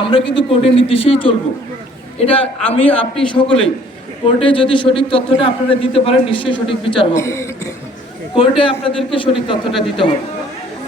আমরা কিন্তু কোর্টের নির্দেশেই চলবো। এটা আমি, আপনি সকলেই, কোর্টে যদি সঠিক তথ্যটা আপনারা দিতে পারেন, নিশ্চয়ই সঠিক বিচার হবে। কোর্টে আপনাদেরকে সঠিক তথ্যটা দিতে হবে।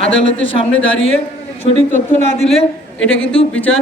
আদালতের সামনে দাঁড়িয়ে সঠিক তথ্য না দিলে এটা কিন্তু বিচার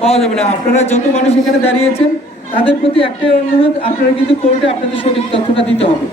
পাওয়া যাবে না। আপনারা যত মানুষ এখানে দাঁড়িয়েছেন, তাদের প্রতি একটাই অনুরোধ, আপনারা কিন্তু কোর্টে আপনাদের সঠিক তথ্যটা দিতে হবে।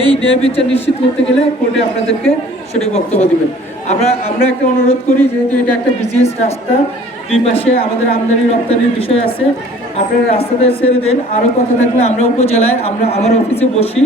এই ন্যায় বিচার নিশ্চিত করতে গেলে কোর্টে আপনাদেরকে সঠিক বক্তব্য দিবেন। আমরা আমরা একটা অনুরোধ করি যেহেতু এটা একটা বিজিনেস রাস্তা দুই পাশে আমাদের আমদানি রপ্তানির বিষয় আছে আপনারা রাস্তাটা ছেড়ে দেন। আরও কথা থাকলে আমরা উপজেলায় আমরা আমার অফিসে বসি।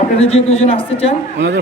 আপনারা যে কজন আসতে চান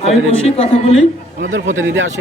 আমি বসি কথা বলি। আমাদের প্রতিনিধি আসে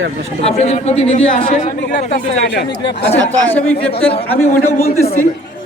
আপনাদের প্রতিনিধি আসেন আচ্ছা আসামি গ্রেপ্তার আমি ওইটাও বলতেছি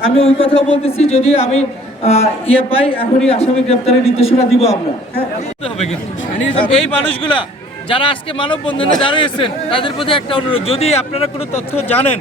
আমি ওই কথাও বলতেছি যদি আমি ইয়ে পাই এখনই আসামি গ্রেপ্তারের নির্দেশনা দিব আমরা। হ্যাঁ। হবে কিন্তু। এই মানুষগুলা যারা আজকে মানববন্ধনে দাঁড়িয়েছেন তাদের প্রতি একটা অনুরোধ। যদি আপনারা কোনো তথ্য জানেন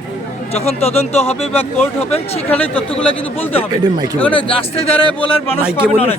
যখন তদন্ত হবে বা কোর্ট হবে সেখানে তথ্যগুলো কিন্তু বলতে হবে। এখন রাস্তায় দাঁড়ায় বলার মানুষ পাবে না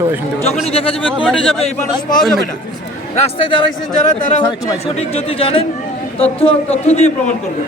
যখনই দেখা যাবে কোর্টে যাবে এই মানুষ পাওয়া যাবে না। রাস্তায় দাঁড়াইছেন যারা তারা হচ্ছে সঠিক যদি জানেন তথ্য তথ্য দিয়ে প্রমাণ করবেন।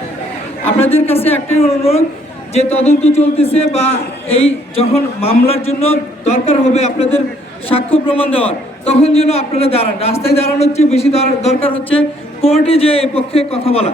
আপনাদের কাছে একটাই অনুরোধ যে তদন্ত চলতেছে বা এই যখন মামলার জন্য দরকার হবে আপনাদের সাক্ষ্য প্রমাণ দেওয়ার, তখন যেন আপনারা দাঁড়ান। রাস্তায় দাঁড়ানোর চেয়ে বেশি দর- দরকার হচ্ছে কোর্টে যে এই পক্ষে কথা বলা।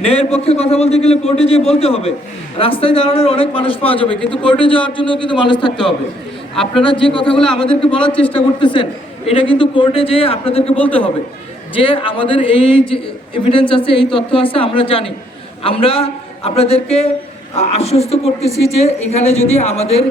ন্যায়ের পক্ষে কথা বলতে গেলে কোর্টে যে বলতে হবে। রাস্তায় দাঁড়ানোর অনেক মানুষ পাওয়া যাবে, কিন্তু কোর্টে যাওয়ার জন্য কিন্তু মানুষ থাকতে হবে। আপনারা যে কথাগুলো আমাদেরকে বলার চেষ্টা করতেছেন, এটা কিন্তু কোর্টে যেয়ে আপনাদেরকে বলতে হবে যে আমাদের এই যে এভিডেন্স আছে, এই তথ্য আছে, আমরা জানি। আমরা আপনাদেরকে আশ্বস্ত করতেছি যে এখানে যদি আমাদের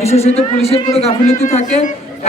বিশেষত পুলিশের কোনো গাফিলতি থাকে,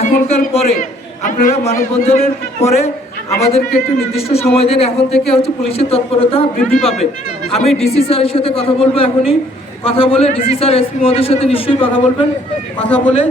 এখনকার পরে আপনারা মানববন্ধনের পরে আমাদেরকে একটু নির্দিষ্ট সময় দেন। এখন থেকে হচ্ছে পুলিশের তৎপরতা বৃদ্ধি পাবে। আমি ডিসি স্যারের সাথে কথা বলব এখনই। কথা বলে ডিসি স্যার, এসপি মহোদয়ের সাথে নিশ্চয়ই কথা বলবেন। কথা বলে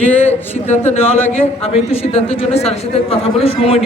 যে সিদ্ধান্ত নেওয়া লাগে, আমি একটু সিদ্ধান্তের জন্য স্যারের সাথে কথা বলে সময় নিই।